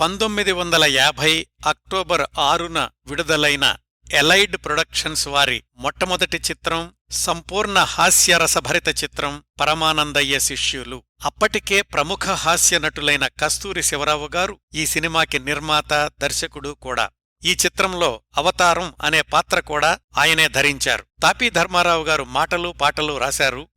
పంతొమ్మిది వందల యాభై అక్టోబర్ ఆరున విడుదలైన ఎలైడ్ ప్రొడక్షన్స్ వారి మొట్టమొదటి చిత్రం సంపూర్ణ హాస్యరసభరిత చిత్రం పరమానందయ్య శిష్యులు. అప్పటికే ప్రముఖ హాస్య నటులైన కస్తూరి శివరావు గారు ఈ సినిమాకి నిర్మాత దర్శకుడు కూడా. ఈ చిత్రంలో అవతారం అనే పాత్ర కూడా ఆయనే ధరించారు. తాపీ ధర్మారావు గారు మాటలు పాటలు రాశారు.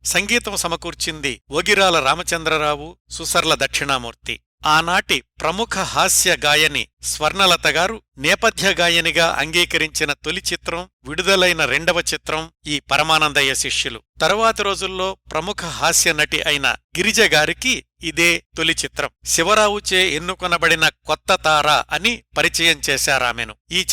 సంగీతం సమకూర్చింది ఒగిరాల రామచంద్రరావు సుసర్ల దక్షిణామూర్తి. ఆనాటి ప్రముఖ హాస్య గాయని స్వర్ణలత గారు నేపథ్య గాయనిగా అంగీకరించిన తొలి చిత్రం విడుదలైన రెండవ చిత్రం ఈ పరమానందయ్య శిష్యులు. తరువాతి రోజుల్లో ప్రముఖ హాస్య నటి అయిన గిరిజ గారికి ఇదే తొలి చిత్రం. శివరావుచే ఎన్నుకొనబడిన కొత్త తార అని పరిచయం చేశారామెను. ఈ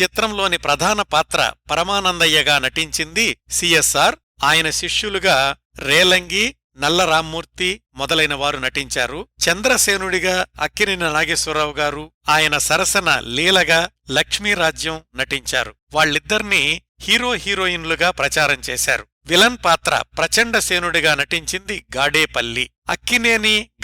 చిత్రంలోని ప్రధాన పాత్ర పరమానందయ్యగా నటించింది సిఎస్ఆర్ ఆయన శిష్యులుగా రేలంగి నల్ల రామ్మూర్తి మొదలైన వారు నటించారు. చంద్రసేనుడిగా అక్కినేని నాగేశ్వరరావు గారు ఆయన సరసన లీలగా లక్ష్మీరాజ్యం నటించారు. వాళ్ళిద్దర్నీ హీరో హీరోయిన్లుగా ప్రచారం చేశారు. విలన్ పాత్ర ప్రచండసేనుడిగా నటించింది గాడేపల్లి. అక్కినేని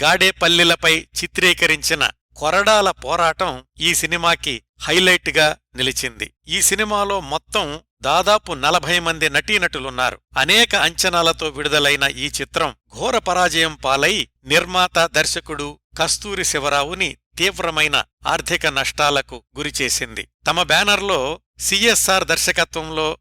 గాడేపల్లిలపై చిత్రీకరించిన కొరడాల పోరాటం ఈ సినిమాకి హైలైట్గా నిలిచింది. ఈ సినిమాలో మొత్తం దాదాపు నలభై మంది నటీనటులున్నారు. అనేక అంచనాలతో విడుదలైన ఈ చిత్రం ఘోర పరాజయం పాలై నిర్మాత దర్శకుడు కస్తూరి శివరావుని తీవ్రమైన ఆర్థిక నష్టాలకు గురిచేసింది తమ బ్యానర్లో సిఎస్ఆర్ దర్శకత్వంలో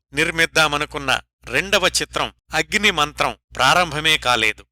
నిర్మిద్దామనుకున్న రెండవ చిత్రం అగ్ని మంత్రం ప్రారంభమే కాలేదు.